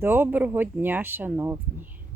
Доброго дня, шановні.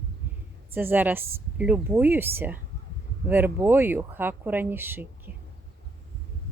Це зараз любуюся вербою хакура нішики.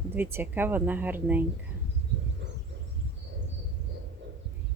Дивіться, яка вона гарненька.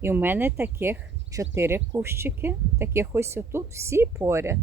І в мене таких чотири кущики, таких ось отут всі поряд.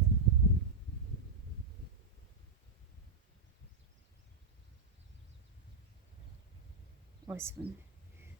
Ось вони.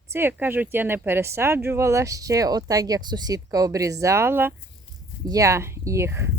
Це, як кажуть, я не пересаджувала ще, отак як сусідка обрізала. Я їх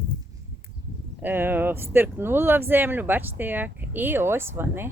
е, стиркнула в землю, бачите як? І ось вони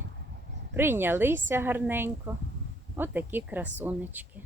прийнялися гарненько. Отакі красунечки.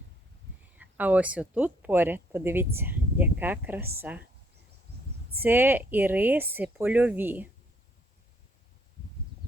А ось отут поряд, подивіться, яка краса. Це іриси польові.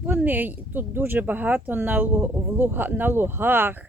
Вони тут дуже багато на, лу- луга, на лугах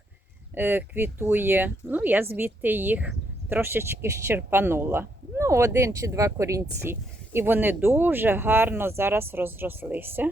квітує. Ну, я звідти їх трошечки щерпанула. Ну, один чи два корінці. І вони дуже гарно зараз розрослися.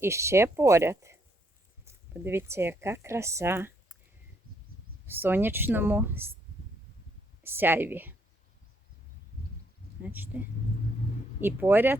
І ще поряд. Подивіться, яка краса в сонячному сяйві. Бачите? І поряд.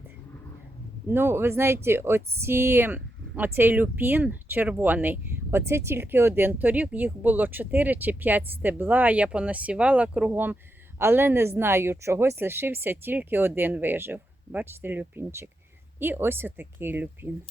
Ну, ви знаєте, оці, оцей люпін червоний, оце тільки один. Торік їх було 4 чи 5 стебла, я понасівала кругом, але не знаю, чогось лишився тільки один вижив. Бачите, люпінчик. І ось отакий люпін.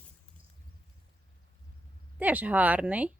Теж гарний.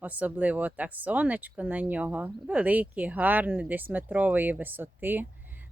Особливо так сонечко на нього. Великий, гарний, десь метрової висоти.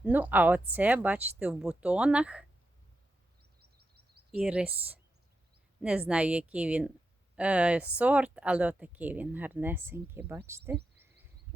Ну, а оце, бачите, в бутонах ірис. Не знаю, який він сорт, але отакий він гарнесенький, бачите?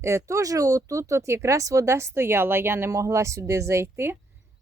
Е, Тож тут от якраз вода стояла, я не могла сюди зайти.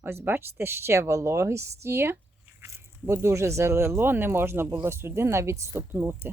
Ось, бачите, ще вологість є, бо дуже залило, не можна було сюди навіть ступнути.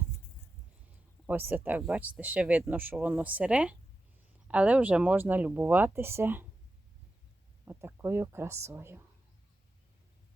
Ось отак, бачите, ще видно, що воно сире, але вже можна любуватися отакою красою.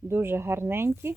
Дуже гарненькі.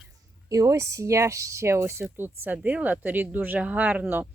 І ось я ще ось отут садила, торік дуже гарно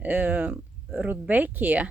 е, рудбекія.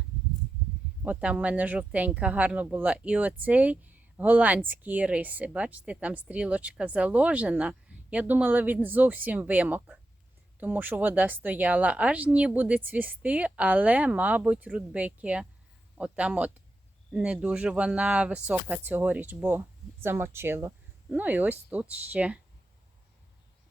Отам в мене жовтенька гарно була. І оцей голландський риси. Бачите, там стрілочка заложена. Я думала, він зовсім вимок, тому що вода стояла. Аж ні буде цвісти, але, мабуть, рудбекія. Отам от не дуже вона висока цьогоріч, бо замочило. Ну і ось тут ще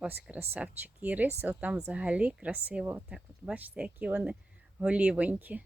ось красавчик ірис. Отам взагалі красиво. Отак от бачите, які вони голівенькі.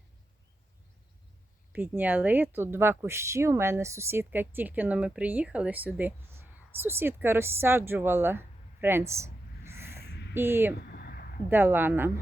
Підняли. Тут два кущі. У мене сусідка, як тільки ми приїхали сюди, сусідка розсаджувала френс і дала нам.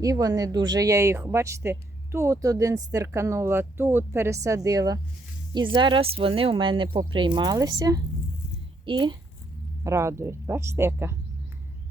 І вони дуже, я їх, бачите, тут один стирканула, тут пересадила. І зараз вони у мене поприймалися і радують. Бачите, яка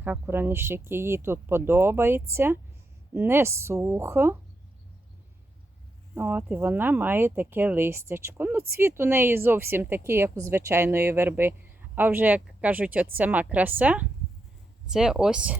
хакура нішики. Їй тут подобається, не сухо. От, і вона має таке листячко. Ну, цвіт у неї зовсім такий, як у звичайної верби. А вже, як кажуть, от сама краса, це ось.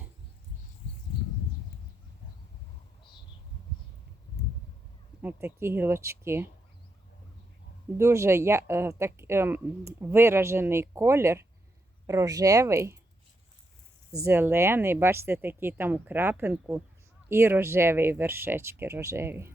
Ось такі гілочки. Дуже я, е, так, е, виражений колір, рожевий, зелений, бачите, такий там у крапинку, і рожевий вершечки рожеві.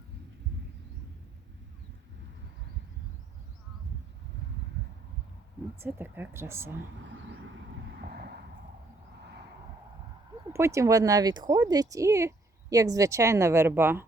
Це така краса. Ну, Потім вона відходить і, як звичайна верба,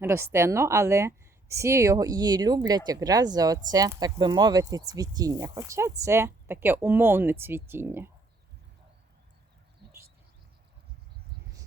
росте. Ну, але всі його, її люблять якраз за оце, так би мовити, цвітіння. Хоча це таке умовне цвітіння.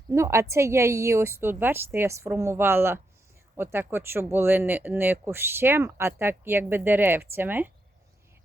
Ну, а це я її ось тут, бачите, я сформувала отак, от, щоб були не, не кущем, а так, якби деревцями.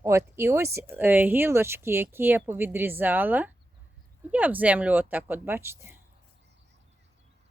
От, і ось е, гілочки, які я повідрізала, я в землю отак, от, бачите,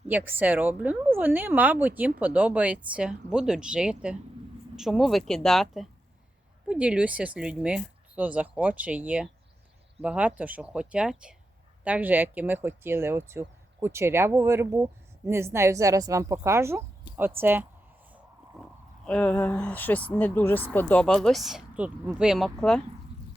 як все роблю. Ну, вони, мабуть, їм подобається, будуть жити. Чому викидати? Поділюся з людьми, хто захоче, є. Багато що хочуть. Так же, як і ми хотіли оцю кучеряву вербу. Не знаю, зараз вам покажу. Оце е, щось не дуже сподобалось. Тут вимокла.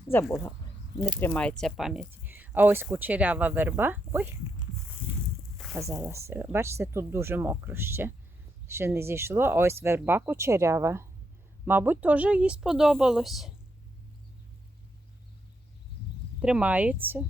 Забула, не тримається пам'ять. А ось кучерява верба. Ой, казалася. Бачите, тут дуже мокро ще. Ще не зійшло. Ось верба кучерява. Мабуть, теж їй сподобалось. Тримається.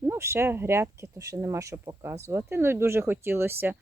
Ну, ще грядки, то ще нема що показувати. Ну і дуже хотілося,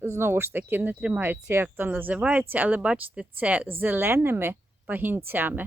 знову ж таки, не тримається, як то називається, але бачите, це зеленими пагінцями.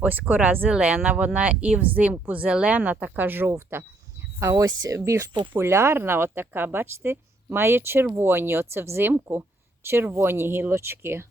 Ось кора зелена, вона і взимку зелена, така жовта. А ось більш популярна, отака, бачите, має червоні. Оце взимку червоні гілочки.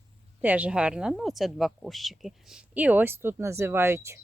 Теж гарна. Ну, це два кущики. І ось тут називають.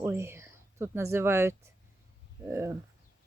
Ой, тут називають е,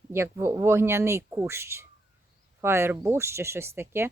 як вогняний кущ. Фаєрбуш чи щось таке.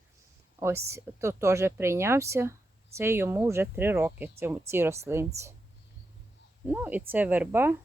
Ось то теж прийнявся. Це йому вже три роки, цій рослинці. Ну, і це верба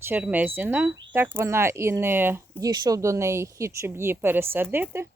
чермезіна. Так вона і не дійшов до неї хід, щоб її пересадити.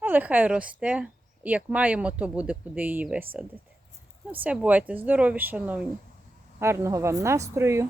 Але хай росте. Як маємо, то буде куди її висадити. Ну, все, бувайте здорові, шановні. Гарного вам настрою,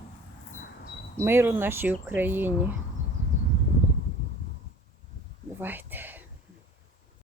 миру нашій Україні. Бувайте.